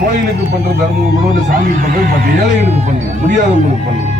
கோயிலுக்கு பண்ணுற கூட இந்த சாமிக்கு பண்ணுறது பட் ஏழைகளுக்கு பண்ணுங்க முடியாதவங்களுக்கு பண்ணுங்க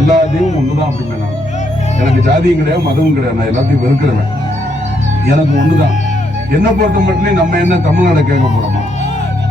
எல்லாத்தையும் ஒன்று தான் அப்படின்னு நான் எனக்கு ஜாதியும் கிடையாது மதமும் கிடையாது. நான் எல்லாத்தையும் வெறுக்கிறவன். எனக்கு ஒன்று தான் என்ன பொறுத்த மட்டும் நம்ம என்ன தமிழ்நாடு கேட்க போகிறோமா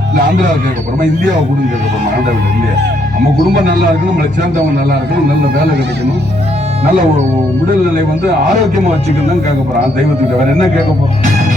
இல்லை ஆந்திராவை கேட்க போகிறோமா இந்தியாவை கூட கேட்க போறோமா? ஆண்டவன் இல்லையா. நம்ம குடும்பம் நல்லா இருக்கணும் நம்மளை சேர்ந்தவங்க நல்லா இருக்கணும் நல்ல வேலை கிடைக்கணும். நல்ல உடல்நிலை வந்து ஆரோக்கியமாக வச்சுக்கணும் தான் கேட்க போகிறோம் தெய்வத்துக்கிட்ட வேறு என்ன கேட்க போகிறோம்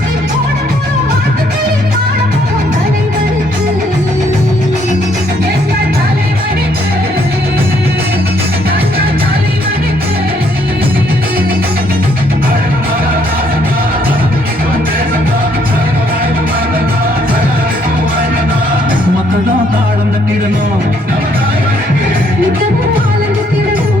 தாளம் தட்டிடணும்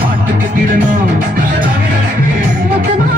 பாட்டு கட்டிடணும் மொத்தமா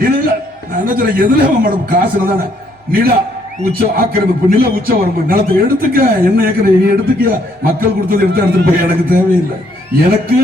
நில நான் என்ன சொல்றேன் எதுல மேடம் காசுல தானே நிலா உச்சம் ஆக்கிரமிப்பு நில உச்சம் வரம்பு நிலத்தை எடுத்துக்க என்ன ஏக்கர் நீ எடுத்துக்க மக்கள் கொடுத்தது எடுத்து எடுத்துட்டு போய் எனக்கு தேவையில்லை. எனக்கு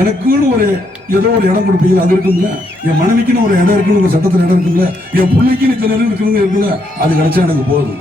எனக்குன்னு ஒரு ஏதோ ஒரு இடம் கொடுப்பீங்க அது இருக்குங்க என் மனைவிக்குன்னு ஒரு இடம் இருக்குன்னு உங்க சட்டத்தில் இடம் இருக்குங்கள என் பிள்ளைக்குன்னு இத்தனை இடம் இருக்குங்க இருக்குல்ல அது கிடைச்சா எனக்கு போதும்.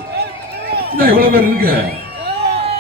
இந்த எவ்வளவு பேர் இருக்கு.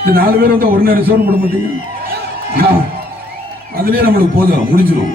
இந்த நாலு பேர் வந்தால் ஒரு நேரம் சோறு போட மாட்டீங்க? ஆ. நம்மளுக்கு போதும் முடிஞ்சிடும்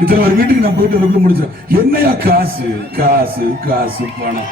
இத்தனை ஒரு வீட்டுக்கு நான் போயிட்டு வரக்குள்ள முடிச்சிடும் என்னையா காசு? காசு காசு பணம்.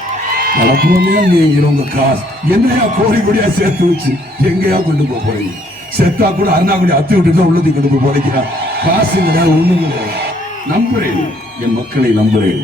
வளர்ப்புறமையா நீங்க உங்க காசு. என்னையா கோடி கோடியா சேர்த்து வச்சு எங்கேயா கொண்டு போக போறீங்க? செத்தா கூட அருணாக்குடி அத்தி விட்டு தான் உள்ளதை கொண்டு போய் போதைக்கிறான் காசு கிடையாது ஒண்ணும் கிடையாது நம்புறேன் என் மக்களை நம்புறேன்.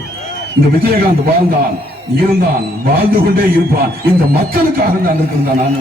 இந்த விஜயகாந்த் வாழ்ந்தான் இருந்தான் வாழ்ந்து கொண்டே இருப்பான். இந்த மக்களுக்காக தான் இருக்கிறதா நான்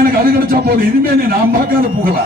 எனக்கு அது கிடைச்சா போதும். இனிமே நீ நான் பார்க்காத புகழா?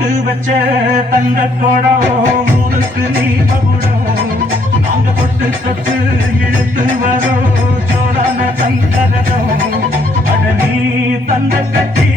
பொட்டு வச்ச தங்க குடம் ஊருக்கு நீ மகுடம் நாங்க பொட்டு தொட்டு இழுத்து வரோம். சோடான தங்கரதம் அட நீ தந்த கட்டி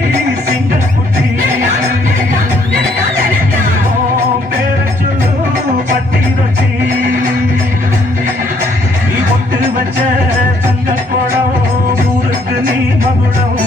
சிங்க குட்டி பேரை சொல்லு பட்டி ரொச்சி நீ பொட்டு வச்ச தங்க குடம் ஊருக்கு நீ மகுடம்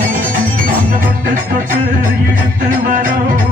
நாங்க தொட்டு தொட்டு இழுத்து வரோம்.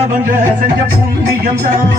பெற்றவங்க செஞ்ச புண்ணியம் தான்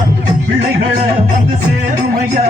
பிள்ளைகளை வந்து சேருமையா?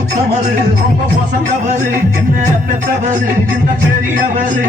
உத்தமரு ரொம்ப வசந்தவரு என்ன பெற்றவரு இந்த பெரியவரு?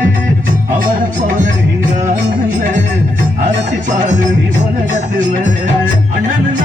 அவரை போல இங்க அரசி பாரு நீ உலகத்துல. அண்ணனுனா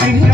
சிங்க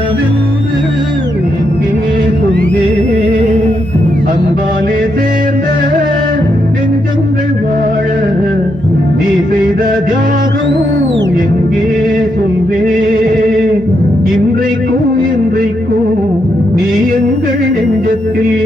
என்னென்னவென்று எங்கே சொல்வே அன்பாலே சேர்ந்த நெஞ்சங்கள் வாழ நீ செய்த தியாகம் எங்கே சொல்வே? இன்றைக்கும் இன்றைக்கும் நீ எங்கள் நெஞ்சத்தில்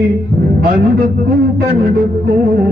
அன்புக்கும் பண்புக்கும்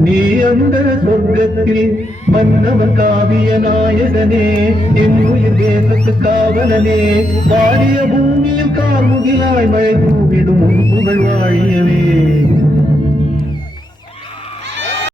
நீ அந்த சொர்க்கத்தில் மன்னவன் காவிய நாயகனே என் உயிர் தேசத்து காவலனே. வாடிய பூமியில் கார்முகிலாய் மழை தூவிடும் புகழ் வாழியவே.